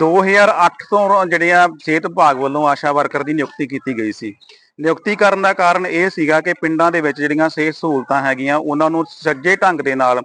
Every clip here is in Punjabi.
2008 ਤੋਂ ਜਿਹੜੀਆਂ ਸਿਹਤ ਵਿਭਾਗ ਵੱਲੋਂ ਆਸ਼ਾ ਵਰਕਰ ਦੀ ਨਿਯੁਕਤੀ ਕੀਤੀ ਗਈ ਸੀ। ਨਿਯੁਕਤੀ ਕਰਨ ਦਾ ਕਾਰਨ ਇਹ ਸੀਗਾ ਕਿ ਪਿੰਡਾਂ ਦੇ ਵਿੱਚ ਜਿਹੜੀਆਂ ਸਿਹਤ ਸਹੂਲਤਾਂ ਹੈਗੀਆਂ, ਉਹਨਾਂ ਨੂੰ ਸੱਜੇ ਢੰਗ ਦੇ ਨਾਲ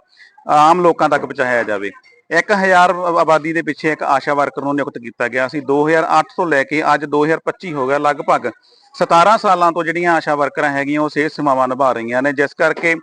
ਆਮ ਲੋਕਾਂ ਤੱਕ ਪਹੁੰਚਾਇਆ ਜਾਵੇ। 1000 ਆਬਾਦੀ ਦੇ ਪਿੱਛੇ ਇੱਕ ਆਸ਼ਾ ਵਰਕਰ ਨੂੰ ਨਿਯੁਕਤ ਕੀਤਾ ਗਿਆ ਸੀ। 2008 ਤੋਂ ਲੈ ਕੇ ਅੱਜ 2025 ਹੋ ਗਿਆ। ਲਗਭਗ 17 ਸਾਲਾਂ ਤੋਂ ਜਿਹੜੀਆਂ ਆਸ਼ਾ ਵਰਕਰਾਂ ਹੈਗੀਆਂ, ਉਹ ਸਿਹਤ ਸੇਵਾਵਾਂ ਨਿਭਾ ਰਹੀਆਂ ਨੇ। ਜਿਸ ਕਰਕੇ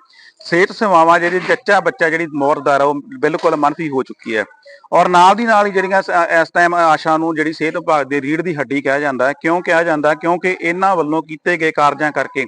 ਸਿਹਤ ਸੇਵਾਵਾਂ ਜਿਹੜੀ ਜੱਚਾ ਬੱਚਾ ਜਿਹੜੀ ਮੌਤ ਆ, ਉਹ ਬਿਲਕੁਲ ਮੰਨਫੀ ਹੋ ਚੁੱਕੀ ਹੈ। ਔਰ ਨਾਲ ਦੀ ਨਾਲ ਹੀ ਜਿਹੜੀਆਂ ਇਸ ਟਾਈਮ ਆਸ਼ਾ ਨੂੰ ਜਿਹੜੀ ਸਿਹਤ ਵਿਭਾਗ ਦੇ ਰੀੜ ਦੀ ਹੱਡੀ ਕਿਹਾ ਜਾਂਦਾ ਹੈ। ਕਿਉਂ ਕਿਹਾ ਜਾਂਦਾ? ਕਿਉਂਕਿ ਇਹਨਾਂ ਵੱਲੋਂ ਕੀਤੇ ਗਏ ਕਾਰਜਾਂ ਕਰਕੇ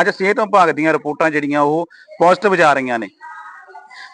ਅੱਜ ਸਿਹਤ ਵਿਭਾਗ ਦੀਆਂ ਰਿਪੋਰਟਾਂ ਜਿਹੜੀਆਂ, ਉਹ ਪੋਜ਼ਿਟਿਵ ਜਾ ਰਹੀਆਂ ਨੇ।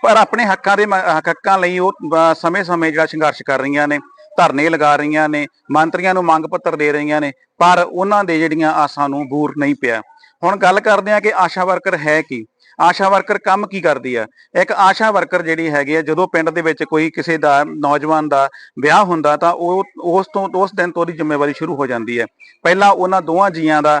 ਪਰ ਆਪਣੇ ਹੱਕਾਂ ਦੇ ਹੱਕਾਂ ਲਈ ਉਹ ਸਮੇਂ-ਸਮੇਂ ਜਿਹੜਾ ਸੰਘਰਸ਼ ਕਰ ਰਹੀਆਂ ਨੇ, ਧਰਨੇ ਲਗਾ ਰਹੀਆਂ ਨੇ, ਮੰਤਰੀਆਂ ਨੂੰ ਮੰਗ ਪੱਤਰ ਦੇ ਰਹੀਆਂ ਨੇ, ਪਰ ਉਹਨਾਂ ਦੇ ਜਿਹੜੀਆਂ ਆਸਾਂ ਨੂੰ ਬੂਰ ਨਹੀਂ ਪਿਆ। ਹੁਣ ਗੱਲ ਕਰਦੇ ਆ ਕਿ ਆਸ਼ਾ ਵਰਕਰ ਹੈ ਕੀ? ਆਸ਼ਾ ਵਰਕਰ ਕੰਮ ਕੀ ਕਰਦੀ ਆ? ਇੱਕ ਆਸ਼ਾ ਵਰਕਰ ਜਿਹੜੀ ਹੈਗੀ ਆ, ਜਦੋਂ ਪਿੰਡ ਦੇ ਵਿੱਚ ਕੋਈ ਕਿਸੇ ਦਾ, ਨੌਜਵਾਨ ਦਾ ਵਿਆਹ ਹੁੰਦਾ ਤਾਂ ਉਹ, ਉਸ ਤੋਂ, ਉਸ ਦਿਨ ਤੋਂ ਉਹਦੀ ਜ਼ਿੰਮੇਵਾਰੀ ਸ਼ੁਰੂ ਹੋ ਜਾਂਦੀ ਹੈ। ਪਹਿਲਾਂ ਉਹਨਾਂ ਦੋਵਾਂ ਜੀਆਂ ਦਾ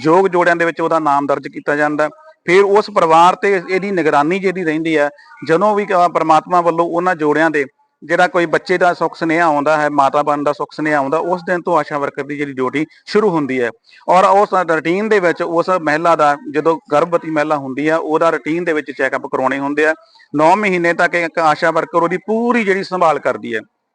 ਯੋਗ ਜੋੜਿਆਂ ਦੇ ਵਿੱਚ ਉਹਦਾ ਨਾਮ ਦਰਜ ਕੀਤਾ ਜਾਂਦਾ। ਫਿਰ ਉਸ ਪਰਿਵਾਰ ਤੇ ਇਹਦੀ ਨਿਗਰਾਨੀ ਜਿਹਦੀ ਰਹਿੰਦੀ ਹੈ, ਜਦੋਂ ਵੀ ਪਰਮਾਤਮਾ ਵੱਲੋਂ ਉਹਨਾਂ ਜੋੜਿਆਂ ਦੇ ਜਿਹੜਾ ਕੋਈ ਬੱਚੇ ਦਾ ਸੁੱਖ ਸੁਨੇਹਾ ਆਉਂਦਾ ਹੈ, ਮਾਤਾ ਬਣ ਦਾ ਸੁੱਖ ਸੁਨੇਹਾ ਆਉਂਦਾ, ਉਸ ਦਿਨ ਤੋਂ ਆਸ਼ਾ ਵਰਕਰ ਦੀ ਜਿਹੜੀ ਡਿਊਟੀ ਸ਼ੁਰੂ ਹੁੰਦੀ ਹੈ। ਔਰ ਉਸ ਰੁਟੀਨ ਦੇ ਵਿੱਚ ਉਸ ਮਹਿਲਾ ਦਾ ਜਦੋਂ ਗਰਭਵਤੀ ਮਹਿਲਾ ਹੁੰਦੀ ਹੈ, ਉਹਦਾ ਰੁਟੀਨ ਦੇ ਵਿੱਚ ਚੈੱਕਅਪ ਕਰਾਉਣੇ ਹੁੰਦੇ ਆ। 9 ਮਹੀਨੇ ਤੱਕ ਇੱਕ ਆਸ਼ਾ ਵਰਕਰ ਉਹਦੀ ਪੂਰੀ ਜਿਹੜੀ ਸੰਭਾਲ ਕਰਦੀ ਹੈ।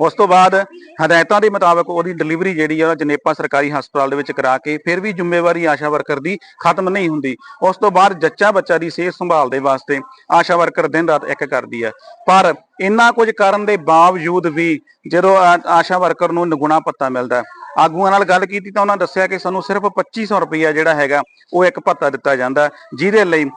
ਉਸ ਤੋਂ ਬਾਅਦ ਹਦਾਇਤਾਂ ਦੇ ਮੁਤਾਬਕ ਉਹਦੀ ਡਿਲੀਵਰੀ ਜਿਹੜੀ ਆ, ਜਨੇਪਾ ਸਰਕਾਰੀ ਹਸਪਤਾਲ ਦੇ ਵਿੱਚ ਕਰਾ ਕੇ ਫਿਰ ਵੀ ਜ਼ਿੰਮੇਵਾਰੀ ਆਸ਼ਾ ਵਰਕਰ ਦੀ ਖਤਮ ਨਹੀਂ ਹੁੰਦੀ। ਉਸ ਤੋਂ ਬਾਅਦ ਜੱਚਾ ਬੱਚਾ ਦੀ ਸਿਹਤ ਸੰਭਾਲ ਦੇ ਵਾਸਤੇ ਆਸ਼ਾ ਵਰਕਰ ਦਿਨ ਰਾਤ ਇੱਕ ਕਰਦੀ ਹੈ ਪਰ ਇੰਨਾ ਕੁਝ ਕਰਨ ਦੇ ਬਾਵਜੂਦ ਵੀ ਜਦੋਂ ਆ- ਆਸ਼ਾ ਵਰਕਰ ਨੂੰ ਨਗੁਣਾ ਪੱਤਾ ਮਿਲਦਾ ਆਗੂਆਂ ਨਾਲ ਗੱਲ ਕੀਤੀ ਤਾਂ ਉਹਨਾਂ ਦੱਸਿਆ ਕਿ ਸਾਨੂੰ ਸਿਰਫ 2500 ਰੁਪਈਆ ਜਿਹੜਾ ਹੈਗਾ, ਉਹ ਇੱਕ ਭੱਤਾ ਦਿੱਤਾ ਜਾਂਦਾ ਜਿਹਦੇ ਲਈ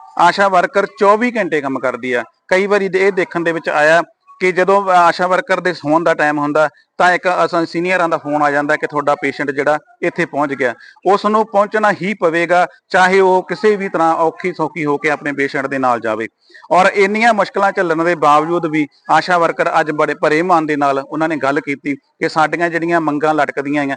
ਆਸ਼ਾ ਵਰਕਰ 24 ਘੰਟੇ ਕੰਮ ਕਰਦੀ ਆ। ਕਈ ਵਾਰੀ ਇਹ ਦੇਖਣ ਦੇ ਵਿੱਚ ਆਇਆ ਕਿ ਜਦੋਂ ਆਸ਼ਾ ਵਰਕਰ ਦੇ ਸੌਣ ਦਾ ਟਾਈਮ ਹੁੰਦਾ, ਤਾਂ ਇੱਕ ਅਸਾਂ ਸੀਨੀਅਰਾਂ ਦਾ ਫੋਨ ਆ ਜਾਂਦਾ ਕਿ ਤੁਹਾਡਾ ਪੇਸ਼ੈਂਟ ਜਿਹੜਾ ਇੱਥੇ ਪਹੁੰਚ ਗਿਆ। ਉਸ ਨੂੰ ਪਹੁੰਚਣਾ ਹੀ ਪਵੇਗਾ, ਚਾਹੇ ਉਹ ਕਿਸੇ ਵੀ ਤਰ੍ਹਾਂ ਔਖੀ ਸੌਖੀ ਹੋ ਕੇ ਆਪਣੇ ਪੇਸ਼ੈਂਟ ਦੇ ਨਾਲ ਜਾਵੇ। ਔਰ ਇੰਨੀਆਂ ਮੁਸ਼ਕਲਾਂ ਝੱਲਣ ਦੇ ਬਾਵਜੂਦ ਵੀ ਆਸ਼ਾ ਵਰਕਰ ਅੱਜ ਬੜੇ ਭਰੇ ਮਨ ਦੇ ਨਾਲ ਉਹਨਾਂ ਨੇ ਗੱਲ ਕੀਤੀ ਕਿ ਸਾਡੀਆਂ ਜਿਹੜੀਆਂ ਮੰਗਾਂ ਲਟਕਦੀਆਂ ਆ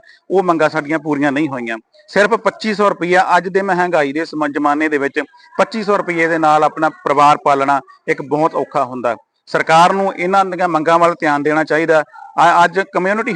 ਉਹ ਮੰਗਾਂ ਸਾਡੀਆਂ ਪੂਰੀਆਂ ਨਹੀਂ ਹੋਈਆਂ। ਸਿਰਫ 2500 ਰੁਪਈਆ ਅੱਜ ਦੇ ਮਹਿੰਗਾਈ ਦੇ ਸਮ- ਜ਼ਮਾਨੇ ਦੇ ਵਿੱਚ 2500 ਰੁਪਏ ਦੇ ਨਾਲ ਆਪਣਾ ਪਰਿਵਾਰ ਪਾਲਣਾ ਇੱਕ ਬਹੁਤ ਔਖਾ ਹੁੰਦਾ। ਸਰਕਾਰ ਨੂੰ ਇਹਨਾਂ ਦੀਆਂ ਮੰਗਾਂ ਵੱਲ ਧਿਆਨ ਦੇਣਾ ਚਾਹੀਦਾ ਅ- ਅੱਜ ਕਮਿਊਨਿਟੀ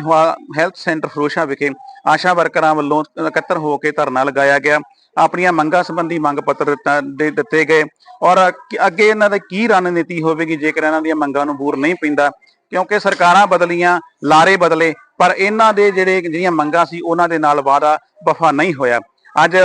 ਹੈਲਥ ਸੈਂਟਰ ਫਰੋਸ਼ਾ ਵਿਖੇ ਆਸ਼ਾ ਵਰਕਰਾਂ ਵੱਲੋਂ ਇਕੱਤਰ ਹੋ ਕੇ ਧਰਨਾ ਲਗਾਇਆ ਗਿਆ। ਆਪਣੀਆਂ ਮੰਗਾਂ ਸੰਬੰਧੀ ਮੰਗ ਪੱਤਰ ਦਿੱਤਾ- ਦੇ ਦਿੱਤੇ ਗਏ। ਔਰ ਅੱਗੇ ਇਹਨਾਂ ਦੀ ਕੀ ਰਣਨੀਤੀ ਹੋਵੇਗੀ, ਜੇਕਰ ਇਹਨਾਂ ਦੀਆਂ ਮੰਗਾਂ ਨੂੰ ਬੂਰ ਨਹੀਂ ਪੈਂਦਾ, ਕਿਉਂਕਿ ਸਰਕਾਰਾਂ ਬਦਲੀਆਂ, ਲਾਰੇ ਬਦਲੇ, ਪਰ ਇਹਨਾਂ ਦੇ ਜਿਹੜੇ ਜਿਹੜੀਆਂ ਮੰਗਾਂ ਸੀ, ਉਹਨਾਂ ਦੇ ਨਾਲ ਵਾਅਦਾ ਵਫਾ ਨਹੀਂ ਹੋਇਆ। ਅੱਜ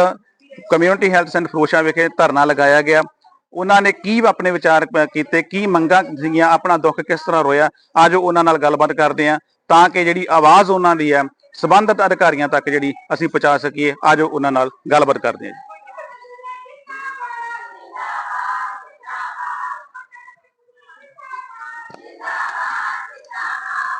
ਕਮਿਊਨਿਟੀ ਹੈਲਥ ਸੈਂਟਰ ਫਰੋਸ਼ਾ ਵਿਖੇ ਧਰਨਾ ਲਗਾਇਆ ਗਿਆ। ਉਹਨਾਂ ਨੇ ਕੀ ਆਪਣੇ ਵਿਚਾਰ ਕੀਤੇ, ਕੀ ਮੰਗਾਂ ਸੀਗੀਆਂ, ਆਪਣਾ ਦੁੱਖ ਕਿਸ ਤਰ੍ਹਾਂ ਰੋਇਆ? ਅੱਜ ਉਹਨਾਂ ਨਾਲ ਗੱਲਬਾਤ ਕਰਦੇ ਹਾਂ ਤਾਂ ਕਿ ਜਿਹੜੀ ਆਵਾਜ਼ ਉਹਨਾਂ ਦੀ ਹੈ, ਸਬੰਧਤ ਅਧਿਕਾਰੀਆਂ ਤੱਕ ਜਿਹੜੀ ਅਸੀਂ ਪਹੁੰਚਾ ਸਕੀਏ ਅੱਜ ਉਹਨਾਂ ਨਾਲ ਗੱਲਬਾਤ ਕਰਦੇ ਹਾਂ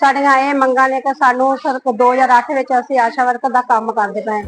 ਸਾਡੀਆਂ ਇਹ ਮੰਗਾਂ ਨੇ ਕਿ ਸਾਨੂੰ ਸਿਰਫ 2008 ਵਿੱਚ ਅਸੀਂ ਆਸ਼ਾ ਵਰਕਰ ਦਾ ਕੰਮ ਕਰਦੇ ਪਏ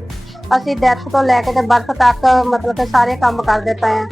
ਅਸੀਂ ਡੈਥ ਤੋਂ ਲੈ ਕੇ ਤੇ ਬਰਥ ਤੱਕ ਮਤਲਬ ਕਿ ਸਾਰੇ ਕੰਮ ਕਰਦੇ ਪਏ ਹਾਂ।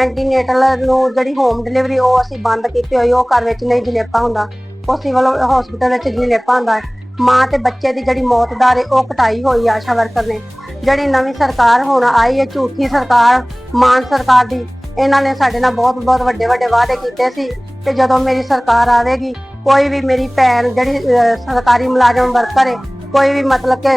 ਐਂਟੀਨੇਟਲ ਨੂੰ ਜਿਹੜੀ ਹੋਮ ਡਿਲੀਵਰੀ ਉਹ ਅਸੀਂ ਬੰਦ ਕੀਤੀ ਹੋਈ, ਉਹ ਘਰ ਵਿੱਚ ਨਹੀਂ ਜਲੇਪਾ ਹੁੰਦਾ। ਉਹ ਸਿਵਲ ਹਸਪੀਟਲ ਵਿੱਚ ਜਲੇਪਾ ਹੁੰਦਾ ਮਾਂ ਤੇ ਬੱਚੇ ਦੀ ਜਿਹੜੀ ਮੌਤ ਦਾ ਹੈ ਉਹ ਘਟਾਈ ਹੋਈ ਆਸ਼ਾ ਵਰਕਰ ਨੇ। ਜਿਹੜੀ ਨਵੀਂ ਸਰਕਾਰ ਹੁਣ ਆਈ ਹੈ, ਝੂਠੀ ਸਰਕਾਰ, ਮਾਨ ਸਰਕਾਰ ਦੀ, ਇਹਨਾਂ ਨੇ ਸਾਡੇ ਨਾਲ ਬਹੁਤ ਬਹੁਤ ਵੱਡੇ ਵੱਡੇ ਵਾਅਦੇ ਕੀਤੇ ਸੀ ਤੇ ਜਦੋਂ ਮੇਰੀ ਸਰਕਾਰ ਆਵੇਗੀ ਕੋਈ ਵੀ ਮੇਰੀ ਭੈਣ ਜਿਹੜੀ ਸਰਕਾਰੀ ਮੁਲਾਜ਼ਮ ਵਰਕਰ ਹੈ ਕੋਈ ਵੀ ਮਤਲਬ ਕਿ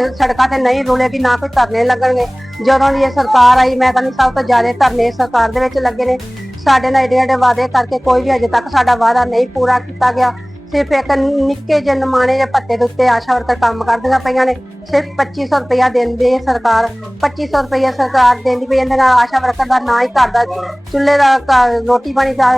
ਸੜਕਾਂ ਤੇ ਨਹੀਂ ਰੁਲੇਗੀ ਨਾ ਕੋਈ ਧਰਨੇ ਲੱਗਣਗੇ। ਜਦੋਂ ਦੀ ਇਹ ਸਰਕਾਰ ਆਈ, ਮੈਂ ਕਹਿੰਦੀ ਸਭ ਤੋਂ ਜ਼ਿਆਦਾ ਧਰਨੇ ਸਰਕਾਰ ਦੇ ਵਿੱਚ ਲੱਗੇ ਨੇ। ਸਾਡੇ ਨਾਲ ਏਡੇ ਏਡੇ ਵਾਅਦੇ ਕਰਕੇ ਕੋਈ ਵੀ ਅਜੇ ਤੱਕ ਸਾਡਾ ਵਾਅਦਾ ਨਹੀਂ ਪੂਰਾ ਕੀਤਾ ਗਿਆ। ਸਿਰਫ ਇੱਕ ਨਿੱਕੇ ਜਿਹੇ ਨਮਾਣੇ ਦੇ ਪੱਤੇ ਦੇ ਉੱਤੇ ਆਸ਼ਾ ਵਰਕਰ ਕੰਮ ਕਰਦੀਆਂ ਪਈਆਂ ਨੇ। ਸਿਰਫ 2500 ਰੁਪਇਆ ਦਿੰਦੀ ਹੈ ਸਰਕਾਰ 2500 ਰੁਪਇਆ ਸਰਕਾਰ ਦਿੰਦੀ ਪਈ ਇਹਦੇ ਨਾਲ ਆਸ਼ਾ ਵਰਕਰ ਦਾ ਨਾ ਹੀ ਘਰ ਦਾ ਚੁੱਲ੍ਹੇ ਦਾ ਰੋਟੀ ਪਾਣੀ ਦਾ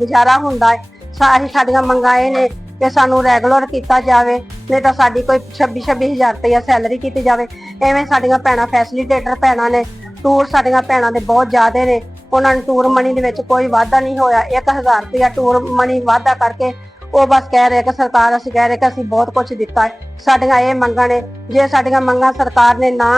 ਗੁਜ਼ਾਰਾ ਹੁੰਦਾ ਹੈ ਸਾਰੀ ਸਾਡੀਆਂ ਮੰਗਾਂ ਇਹ ਨੇ ਕਿ ਸਾਨੂੰ ਰੈਗੂਲਰ ਕੀਤਾ ਜਾਵੇ, ਨਹੀਂ ਤਾਂ ਸਾਡੀ ਕੋਈ 26 26000 ਰੁਪਇਆ ਸੈਲਰੀ ਕੀਤੀ ਜਾਵੇ। ਐਵੇਂ ਸਾਡੀਆਂ ਭੈਣਾਂ ਫੈਸਿਲੀਟੇਟਰ ਭੈਣਾਂ ਨੇ ਟੂਰ ਸਾਡੀਆਂ ਭੈਣਾਂ ਦੇ ਬਹੁਤ ਜ਼ਿਆਦੇ ਨੇ। ਉਹਨਾਂ ਨੂੰ ਟੂਰ ਮਨੀ ਦੇ ਵਿੱਚ ਕੋਈ ਵਾਧਾ ਨਹੀਂ ਹੋਇਆ। 1000 ਰੁਪਇਆ ਟੂਰ ਮਨੀ ਵਾਧਾ ਕਰਕੇ ਉਹ ਬਸ ਕਹਿ ਰਹੇ ਕਿ ਸਰਕਾਰ, ਅਸੀਂ ਕਹਿ ਰਹੇ ਕਿ ਅਸੀਂ ਬਹੁਤ ਕੁਝ ਦਿੱਤਾ ਹੈ। ਸਾਡੀਆਂ ਇਹ ਮੰਗਾਂ ਨੇ। ਜੇ ਸਾਡੀਆਂ ਮੰਗਾਂ ਸਰਕਾਰ ਨੇ ਨਾ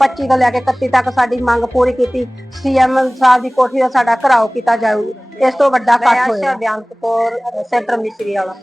25 ਤੋਂ ਲੈ ਕੇ 31 ਤੱਕ ਸਾਡੀ ਮੰਗ ਪੂਰੀ ਕੀਤੀ। ਸੀਐਮ ਸਾਹਿਬ ਦੀ ਕੋਠੀ ਦਾ ਸਾਡਾ ਘਰਾਓ ਕੀਤਾ ਜਾਊ। ਇਸ ਤੋਂ ਵੱਡਾ ਆਸ਼ਾ ਹੋਇਆ ਬਿਆੰਤ ਕੌਰ ਸੈਂਟਰ ਮਿਸਰੀ ਵਾਲਾ।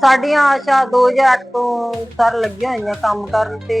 ਸਾਡੀਆਂ ਆਸ਼ਾ 2008 ਤੋਂ ਸਰ ਲੱਗੀਆਂ ਹੋਈਆਂ ਕੰਮ ਕਰਨ ਤੇ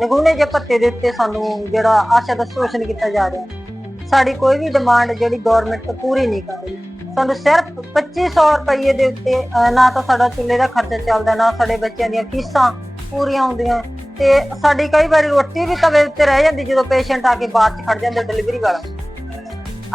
ਨਿਗੂਣੇ ਜੇ ਭੱਤੇ ਦੇ ਉੱਤੇ ਸਾਨੂੰ ਜਿਹੜਾ ਆਸ਼ਾ ਦਾ ਸ਼ੋਸ਼ਣ ਕੀਤਾ ਜਾ ਰਿਹਾ। ਸਾਡੀ ਕੋਈ ਵੀ ਡਿਮਾਂਡ ਜਿਹੜੀ ਗਵਰਨਮੈਂਟ ਪੂਰੀ ਨਹੀਂ ਕਰ ਰਹੀ। ਸਾਨੂੰ ਸਿਰਫ 2500 ਰੁਪਏ ਦੇ ਉੱਤੇ ਨਾ ਤਾਂ ਸਾਡਾ ਚੁੱਲ੍ਹੇ ਦਾ ਖਰਚਾ ਚੱਲਦਾ ਨਾ ਸਾਡੇ ਬੱਚਿਆਂ ਦੀਆਂ ਫੀਸਾਂ ਪੂਰੀਆਂ ਹੁੰਦੀਆਂ। ਤੇ ਸਾਡੀ ਕਈ ਵਾਰੀ ਰੋਟੀ ਵੀ ਤਵੇ ਉੱਤੇ ਰਹਿ ਜਾਂਦੀ ਜਦੋਂ ਪੇਸ਼ੈਂਟ ਆ ਕੇ ਬਾਅਦ ਚ ਖੜ ਜਾਂਦਾ ਡਿਲੀਵਰੀ ਵਾਲਾ।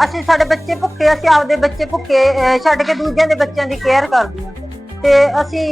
ਅਸੀਂ ਸਾਡੇ ਬੱਚੇ ਭੁੱਖੇ ਅਸੀਂ ਆਪਦੇ ਬੱਚੇ ਭੁੱਖੇ ਅਹ ਛੱਡ ਕੇ ਦੂਜਿਆਂ ਦੇ ਬੱਚਿਆਂ ਦੀ ਕੇਅਰ ਕਰਦੇ ਹਾਂ। ਤੇ ਅਸੀਂ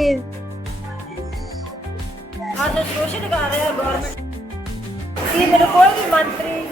ਅੱਜ ਸ਼ੋਸ਼ਣ ਕਰ ਰਿਹਾ ਗਵਰਨਮੈਂਟ ਕੀ ਮੇਰੇ ਕੋਈ ਵੀ ਮੰਤਰੀ?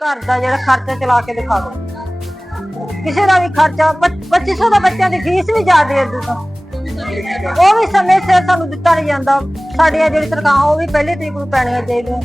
ਘਰ ਦਾ ਜਿਹੜਾ ਖਰਚਾ ਚਲਾ ਕੇ ਦਿਖਾ ਦੋ ਕਿਸੇ ਦਾ ਵੀ ਖਰਚਾ 2500 ਦਾ ਬੱਚਿਆਂ ਦੀ ਫੀਸ ਵੀ ਜ਼ਿਆਦਾ ਹੈ ਤੋਂ। ਉਹ ਵੀ ਸਮੇਂ ਸਿਰ ਸਾਨੂੰ ਦਿੱਤਾ ਨਹੀਂ ਜਾਂਦਾ। ਸਾਡੀਆਂ ਜਿਹੜੀ ਸਰਕਾਰ ਉਹ ਵੀ ਪਹਿਲੇ ਤਰੀਕ ਨੂੰ ਪੈਣੀਆਂ ਚਾਹੀਦੀਆਂ।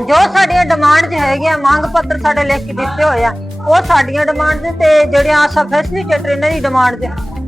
ਜੋ ਸਾਡੀਆਂ ਡਿਮਾਂਡਸ ਹੈਗੀਆਂ, ਮੰਗ ਪੱਤਰ ਸਾਡੇ ਲਿਖ ਕੇ ਦਿੱਤੇ ਹੋਏ ਆ, ਉਹ ਸਾਡੀਆਂ ਡਿਮਾਂਡਸ ਤੇ ਜਿਹੜੀਆਂ ਆਸਾ ਫੈਸਿਲਿਟੇਟਰ ਇਹਨਾਂ ਦੀ ਡਿਮਾਂਡਸ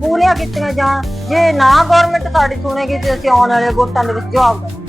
ਪੂਰੀਆਂ ਕੀਤੀਆਂ ਜਾਣ। ਜੇ ਨਾ ਗਵਰਨਮੈਂਟ ਸਾਡੀ ਸੁਣੇਗੀ ਤੇ ਅਸੀਂ ਆਉਣ ਵਾਲੇ ਵੋਟਾਂ ਦੇ ਵਿੱਚ ਜਵਾਬ ਦੇਵਾਂਗੇ।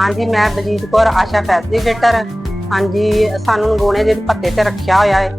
ਹਾਂਜੀ, ਮੈਂ ਬਲਜੀਤ ਕੌਰ, ਆਸ਼ਾ ਫੈਸਿਲੀਟੇਟਰ ਹਾਂਜੀ, ਸਾਨੂੰ ਨਗੋਣੇ ਦੇ ਪੱਤੇ ਤੇ ਰੱਖਿਆ ਹੋਇਆ ਹੈ।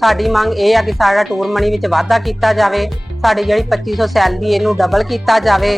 ਸਾਡੀ ਮੰਗ ਇਹ ਆ ਕਿ ਸਾਡਾ ਟੂਰ ਮਨੀ ਵਿੱਚ ਵਾਧਾ ਕੀਤਾ ਜਾਵੇ। ਸਾਡੀ ਜਿਹੜੀ 2500 ਸੈਲਰੀ ਇਹਨੂੰ ਡਬਲ ਕੀਤਾ ਜਾਵੇ।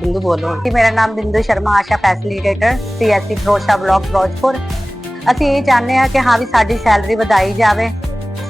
ਬਿੰਦੂ ਬੋਲੋ। ਜੀ ਮੇਰਾ ਨਾਮ Bindu Sharma ASHA facilitator CSC Farosha block Firozpur ਅਸੀਂ ਇਹ ਚਾਹੁੰਦੇ ਹਾਂ ਕਿ ਹਾਂ ਵੀ ਸਾਡੀ ਸੈਲਰੀ ਵਧਾਈ ਜਾਵੇ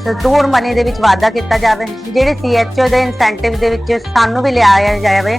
ਸਦੂਰ ਮਨੀ ਦੇ ਵਿੱਚ ਵਾਧਾ ਕੀਤਾ ਜਾਵੇ ਜਿਹੜੇ ਸੀਐਚਓ ਦੇ ਇਨਸੈਂਟਿਵ ਦੇ ਵਿੱਚ ਸਾਨੂੰ ਵੀ ਲਿਆਇਆ ਜਾਵੇ।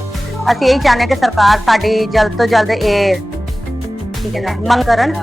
ਅਸੀਂ ਇਹ ਚਾਹੁੰਦੇ ਹਾਂ ਕਿ ਸਰਕਾਰ ਸਾਡੀ ਜਲਦ ਤੋਂ ਜਲਦ ਇਹ ਠੀਕ ਹੈ ਨਾ, ਮੰਗ ਕਰਨ।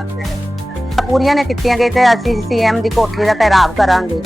ਪੂਰੀਆਂ ਨੇ ਕੀਤੀਆਂ ਗਈ ਤੇ ਅਸੀਂ ਸੀਐਮ ਦੀ ਕੋਠੀ ਦਾ ਘਿਰਾਵ ਕਰਾਂਗੇ।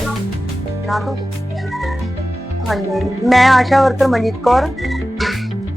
ਨਾ ਤੋਂ ਹਾਂਜੀ। ਮੈਂ ਆਸ਼ਾ ਵਰਕਰ ਮਨਜੀਤ ਕੌਰ।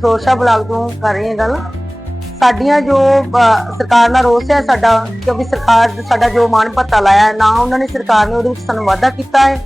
ਫਰੋਸ਼ਾ ਬਲਾਕ ਤੋਂ ਕਰ ਰਹੀ ਹਾਂ ਗੱਲ। ਸਾਡੀਆਂ ਜੋ ਸਰਕਾਰ ਨਾਲ ਰੋਸ ਹੈ ਸਾਡਾ, ਕਿਉਂਕਿ ਸਰਕਾਰ ਸਾਡਾ ਜੋ ਮਾਣ ਭੱਤਾ ਲਾਇਆ ਨਾ ਉਹਨਾਂ ਨੇ ਸਰਕਾਰ ਨੇ ਉਹਦੇ ਵਿੱਚ ਸਾਨੂੰ ਵਾਅਦਾ ਕੀਤਾ ਹੈ,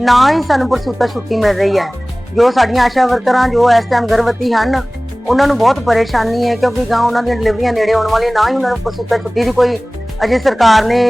ਨਾ ਹੀ ਸਾਨੂੰ ਪਰਸੂਤਾ ਛੁੱਟੀ ਮਿਲ ਰਹੀ ਹੈ। ਜੋ ਸਾਡੀਆਂ ਆਸ਼ਾ ਵਰਕਰਾਂ, ਜੋ ਇਸ ਟਾਈਮ ਗਰਭਵਤੀ ਹਨ, ਉਹਨਾਂ ਨੂੰ ਬਹੁਤ ਪਰੇਸ਼ਾਨੀ ਹੈ, ਕਿਉਂਕਿ ਗਾਂ ਉਹਨਾਂ ਦੀਆਂ ਡਿਲੀਵਰੀਆਂ ਨੇੜੇ ਆਉਣ ਵਾਲੀਆਂ, ਨਾ ਹੀ ਉਹਨਾਂ ਨੂੰ ਪਰਸੂਤਾ ਛੁੱਟੀ ਦੀ ਕੋਈ ਅਜੇ ਸਰਕਾਰ ਨੇ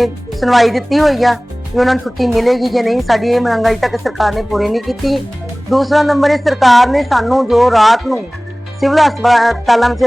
ਸੁਣਵਾਈ ਦਿੱਤੀ ਹੋਈ ਆ ਕਿ ਉਹਨਾਂ ਨੂੰ ਛੁੱਟੀ ਮਿਲੇਗੀ ਜਾਂ ਨਹੀਂ। ਸਾਡੀ ਇਹ ਮੰਗ ਅਜੇ ਤੱਕ ਸਰਕਾਰ ਨੇ ਪੂਰੀ ਨਹੀਂ ਕੀਤੀ। ਦੂਸਰਾ ਨੰਬਰ ਇਹ ਸਰਕਾਰ ਨੇ ਸਾਨੂੰ ਜੋ ਰਾਤ ਨੂੰ ਸਿਵਲ ਹਸਪਤਾਲਾਂ ਵਿੱਚ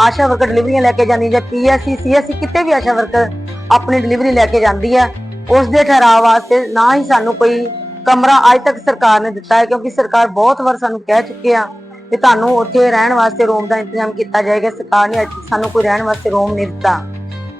ਆਸ਼ਾ ਵਰਕਰ ਡਿਲੀਵਰੀਆਂ ਲੈ ਕੇ ਜਾਂਦੀ ਜਾਂ ਪੀਐਸਸੀ, ਸੀਐਸਸੀ ਕਿਤੇ ਵੀ ਆਸ਼ਾ ਵਰਕਰ ਆਪਣੀ ਡਿਲੀਵਰੀ ਲੈ ਕੇ ਜਾਂਦੀ ਹੈ, ਉਸ ਦੇ ਠਹਿਰਾਅ ਵਾਸਤੇ ਨਾ ਹੀ ਸਾਨੂੰ ਕੋਈ ਕਮਰਾ ਅੱਜ ਤੱਕ ਸਰਕਾਰ ਨੇ ਦਿੱਤਾ ਹੈ, ਕਿਉਂਕਿ ਸਰਕਾਰ ਬਹੁਤ ਵਾਰ ਸਾਨੂੰ ਕਹਿ ਚੁੱਕੇ ਆ ਕਿ ਤੁਹਾਨੂੰ ਉੱਥੇ ਰਹਿਣ ਵਾਸਤੇ ਰੂਮ ਦਾ ਇੰਤਜ਼ਾਮ ਕੀਤਾ ਜਾਏਗਾ, ਸਰਕਾਰ ਨੇ ਅੱਜ ਸਾਨੂੰ ਕੋਈ ਰਹਿਣ ਵਾਸਤੇ ਰੂਮ ਨਹੀਂ ਦਿੱਤਾ।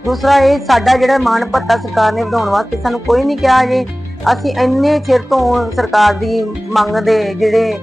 ਦੂਸਰਾ ਇਹ ਸਾਡਾ ਜਿਹੜਾ ਮਾਣ ਭੱਤਾ ਸਰਕਾਰ ਨੇ ਵਧਾਉਣ ਵਾਸਤੇ ਸਾਨੂੰ ਕੋਈ ਨਹੀਂ ਕਿਹਾ ਜੇ ਅਸੀਂ ਇੰਨੇ ਚਿਰ ਤੋਂ ਸਰਕਾਰ ਦੀ ਮੰਗ ਦੇ ਜਿਹੜੇ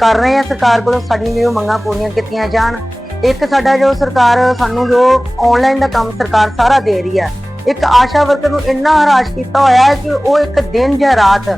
ਕਰ ਰਹੇ ਆ ਸਰਕਾਰ ਕੋਲੋਂ ਸਾਡੀਆਂ ਜਿਹੜੀਆਂ ਮੰਗਾਂ ਪੂਰੀਆਂ ਕੀਤੀਆਂ ਜਾਣ, ਇੱਕ ਸਾਡਾ ਜੋ ਸਰਕਾਰ ਸਾਨੂੰ ਜੋ ਆਨਲਾਈਨ ਦਾ ਕੰਮ ਸਰਕਾਰ ਸਾਰਾ ਦੇ ਰਹੀ ਹੈ। ਇੱਕ ਆਸ਼ਾ ਵਰਕਰ ਨੂੰ ਇੰਨਾ ਹਰਾਸ਼ ਕੀਤਾ ਹੋਇਆ ਹੈ ਕਿ ਉਹ ਇੱਕ ਦਿਨ ਜਾਂ ਰਾਤ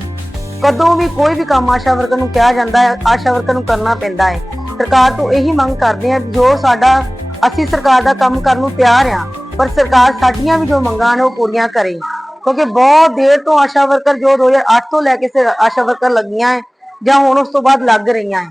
ਕਦੋਂ ਵੀ ਕੋਈ ਵੀ ਕੰਮ ਆਸ਼ਾ ਵਰਕਰ ਨੂੰ ਕਿਹਾ ਜਾਂਦਾ ਹੈ, ਆਸ਼ਾ ਵਰਕਰ ਨੂੰ ਕਰਨਾ ਪੈਂਦਾ ਹੈ। ਸਰਕਾਰ ਤੋਂ ਇਹੀ ਮੰਗ ਕਰਦੇ ਆ ਜੋ ਸਾਡਾ, ਅਸੀਂ ਸਰਕਾਰ ਦਾ ਕੰਮ ਕਰਨ ਨੂੰ ਤਿਆਰ ਆ ਪਰ ਸਰਕਾਰ ਸਾਡੀਆਂ ਵੀ ਜੋ ਮੰਗਾਂ ਨੇ ਉਹ ਪੂਰੀਆਂ ਕਰੇ। ਕਿਉਂਕਿ ਬਹੁਤ ਦੇਰ ਤੋਂ ਆਸ਼ਾ ਵਰਕਰ ਜੋ 2008 ਤੋਂ ਲੈ ਕੇ ਸ- ਆਸ਼ਾ ਵਰਕਰ ਲੱਗੀਆਂ ਹੈ ਜਾਂ ਹੁਣ ਉਸ ਤੋਂ ਬਾਅਦ ਲੱਗ ਰਹੀਆਂ ਹੈ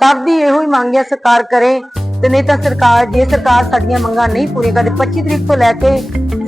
ਸਭ ਦੀ ਇਹੋ ਹੀ ਮੰਗ ਹੈ ਸਰਕਾਰ ਕਰੇ ਤੇ ਨਹੀਂ ਤਾਂ ਸਰਕਾਰ, ਜੇ ਸਰਕਾਰ ਸਾਡੀਆਂ ਮੰਗਾਂ ਨਹੀਂ ਪੂਰੀਆਂ ਕਰਦੇ 25 ਤਰੀਕ ਤੋਂ ਲੈ ਕੇ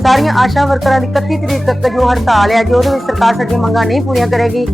ਸਾਰੀਆਂ ਆਸ਼ਾ ਵਰਕਰਾਂ ਦੀ 31 ਤਰੀਕ ਤੱਕ ਜੋ ਹੜਤਾਲ ਹੈ ਜੇ ਉਹਦੇ ਵਿੱਚ ਸਰਕਾਰ ਸਾਡੀਆਂ ਮੰਗਾਂ ਨਹੀਂ ਪੂਰੀਆਂ ਕਰੇਗੀ,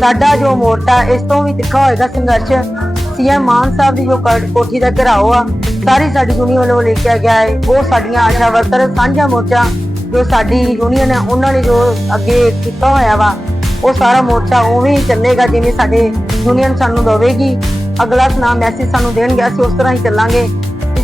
ਸਾਡਾ ਜੋ ਮੋਰਚਾ ਇਸ ਤੋਂ ਵੀ ਤਿੱਖਾ ਹੋਏਗਾ ਸੰਘਰਸ਼। ਸੀਐਮ ਮਾਨ ਸਾਹਿਬ ਦੀ ਜੋ ਕੋਠੀ ਦਾ ਘਰਾਓ ਆ, ਸਾਰੀ ਸਾਡੀ ਯੂਨੀਅਨ ਵੱਲੋਂ ਲਿਖਿਆ ਗਿਆ ਹੈ ਉਹ ਸਾਡੀਆਂ ਆਸ਼ਾ ਵਰਕਰ ਸਾਂਝਾ ਮੋਰਚਾ ਜੋ ਸਾਡੀ ਯੂਨੀਅਨ ਹੈ, ਉਹਨਾਂ ਨੇ ਜੋ ਅੱਗੇ ਕੀਤਾ ਹੋਇਆ ਵਾ, ਉਹ ਸਾਰਾ ਮੋਰਚਾ ਉਵੇਂ ਹੀ ਚੱਲੇਗਾ ਜਿਵੇਂ ਸਾਡੇ ਯੂਨੀਅਨ ਸਾਨੂੰ ਦੇਵੇਗੀ। ਅਗਲਾ ਸੁਨਾ ਮੈਸੇਜ ਸਾਨੂੰ ਦੇਣਗੇ, ਅਸੀਂ ਉਸ ਤਰ੍ਹਾਂ ਹੀ ਚੱਲਾਂਗੇ।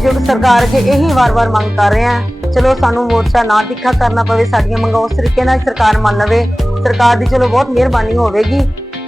ਜੋ ਸਰਕਾਰ ਅੱਗੇ ਇਹੀ ਵਾਰ-ਵਾਰ ਮੰਗ ਕਰ ਰਹੇ ਆ ਚਲੋ ਸਾਨੂੰ ਮੋਰਚਾ ਨਾ ਤਿੱਖਾ ਕਰਨਾ ਪਵੇ, ਸਾਡੀਆਂ ਮੰਗਾਂ ਉਸ ਤਰੀਕੇ ਨਾਲ ਸਰਕਾਰ ਮੰਨ ਲਵੇ। ਸਰਕਾਰ ਦੀ ਚਲੋ ਬਹੁਤ ਮਿਹਰਬਾਨੀ ਹੋਵੇਗੀ।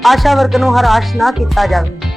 ਆਸ਼ਾ ਵਰਕਰ ਨੂੰ ਹਰਾਸ਼ ਨਾ ਕੀਤਾ ਜਾਵੇ।